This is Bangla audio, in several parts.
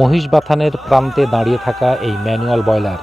মহিষবাথানের প্রান্তে দাঁড়িয়ে থাকা এই ম্যানুয়াল বয়লার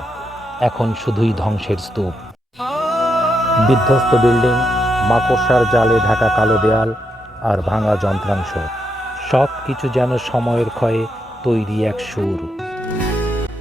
এখন শুধুই ধ্বংসের স্তূপ। বিধ্বস্ত বিল্ডিং, মাকড়সার জালে ঢাকা কালো দেয়াল আর ভাঙা যন্ত্রাংশ। সব কিছু যেন সময়ের ক্ষয়ে তৈরি এক সুর।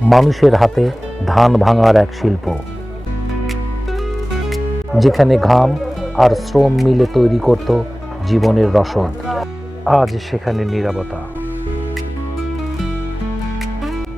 মানুষের হাতে ধান ভাঙার এক শিল্প। যেখানে ঘাম আর শ্রম মিলে তৈরি করত জীবনের রসদ। আজ সেখানে নীরবতা।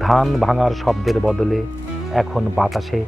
ধান ভাঙার শব্দের বদলে এখন বাতাসে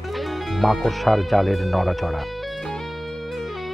মাকড়সার জালের নড়াচড়া।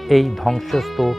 এই ধ্বংসস্তূপ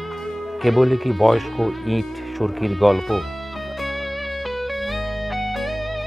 কেবলই কি বয়স্ক ইট সুরকির গল্প?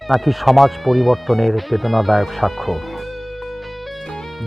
নাকি সমাজ পরিবর্তনের বেদনাদায়ক সাক্ষ্য?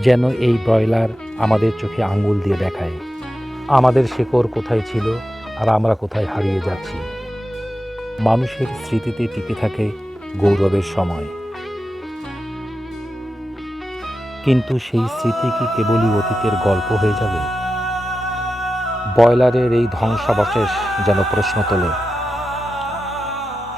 যেন এই ব্রয়লার আমাদের চোখে আঙ্গুল দিয়ে দেখায়। আমাদের শেকড় কোথায় ছিল আর আমরা কোথায় হারিয়ে যাচ্ছি? মানুষের স্মৃতিতে টিকে থাকে গৌরবের সময়। কিন্তু সেই স্মৃতি কি কেবলই অতীতের গল্প হয়ে যাবে? বয়লারের এই ধ্বংসাবশেষ যেন প্রশ্ন তোলে।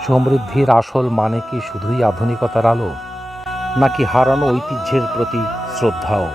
সমৃদ্ধির আসল মানে কি শুধুই আধুনিকতার আলো, নাকি হারানো ঐতিহ্যের প্রতি শ্রদ্ধাও?